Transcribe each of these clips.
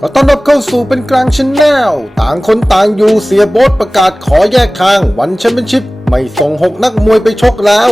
ขอต้อนรับเข้าสู่เป็นกลางชแนลต่างคนต่างอยู่เสียโบ๊ทประกาศขอแยกทางวันแชมเปี้ยนชิพไม่ส่ง 6 นักมวยไปชกแล้ว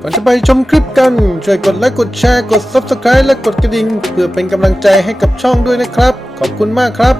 ก่อนจะไปชมคลิปกัน ช่วยกดไลค์กดแชร์กด Subscribe และกดกระดิ่ง เพื่อเป็นกำลังใจให้กับช่องด้วยนะครับ ขอบคุณมากครับ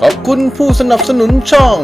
ขอบคุณผู้สนับสนุนช่อง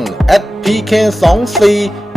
@pk24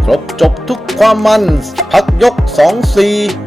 ครบจบทุกความมัน พักยก 24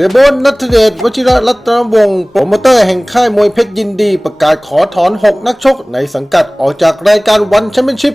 สียโบนนัทเดชวชิระรัตนวงศ์โปรโมเตอร์แห่งค่ายมวยเพชรยินดี ประกาศขอถอน 6 นักชกในสังกัดออกจากรายการวันแชมเปี้ยนชิพ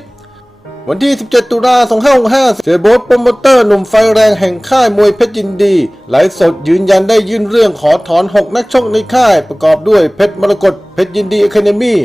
วันที่ 17 ตุลา2565 เสียโบ๊ทโปรโมเตอร์หนุ่มไฟแรงแห่งค่ายมวยเพชรยินดีไลฟ์สดยืนยันได้ยื่นเรื่องขอถอน 6 นักชกในค่ายประกอบด้วยเพชรมรกตเพชรยินดีอะคาเดมี่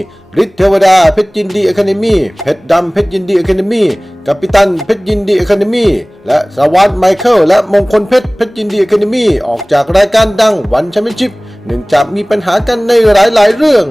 ฤทธิ์เทวดาเพชรยินดีอะคาเดมี่เพชรดำเพชรยินดีอะคาเดมี่กัปตันเพชรยินดีอะคาเดมี่และสวัสด์ไมเคิลและมงคลเพชรเพชรยินดีอะคาเดมี่ออกจากรายการดังวันแชมเปี้ยนชิพเนื่องจากมีปัญหากันในหลายๆเรื่อง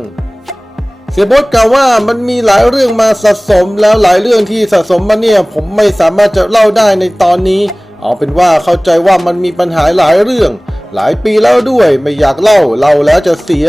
สียโบทกล่าวว่ามันมีหลายเรื่องมาสะสมแล้วหลายเรื่องที่สะสมมาเนี่ยผมไม่สามารถจะเล่าได้ในตอนนี้ เอาเป็นว่าเข้าใจว่ามันมีปัญหาหลายเรื่อง หลายปีแล้วด้วยไม่อยากเล่าเล่าแล้วจะเสีย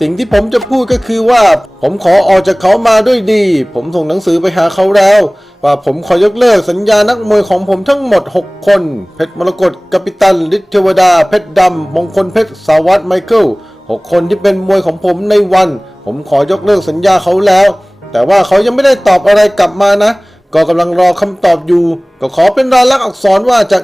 สิ่งที่ผมจะพูดก็คือว่า ผมขอออกจากเขามาด้วยดี ผมส่งหนังสือไปหาเขาแล้ว ว่าผมขอยกเลิกสัญญานักมวยของผมทั้งหมด 6 คน เพชรมรกตกัปตันฤทธิ์เทวดา เพชรดำมงคลเพชรสาวัตรไมเคิลหกคนที่เป็นมวยของผมในวันผมขอยกเลิกสัญญาเขาแล้ว แต่ว่าเขายังไม่ได้ตอบอะไรกลับมานะ ก็กำลังรอคำตอบอยู่ ก็ขอเป็นรายลักษณ์อักษรว่าจาก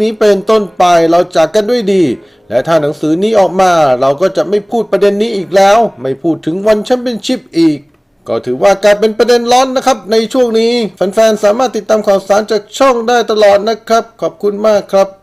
นี้เป็นต้นไปเราจากกันด้วยดี และถ้าหนังสือนี้ออกมาเราก็จะไม่พูดประเด็นนี้อีกแล้ว ไม่พูดถึงวันแชมเปี้ยนชิพอีกก็ถือว่ากลายเป็นประเด็นร้อนนะครับ ในช่วงนี้แฟนๆสามารถติดตามข่าวสารจากช่องได้ตลอดนะครับ ขอบคุณมากครับ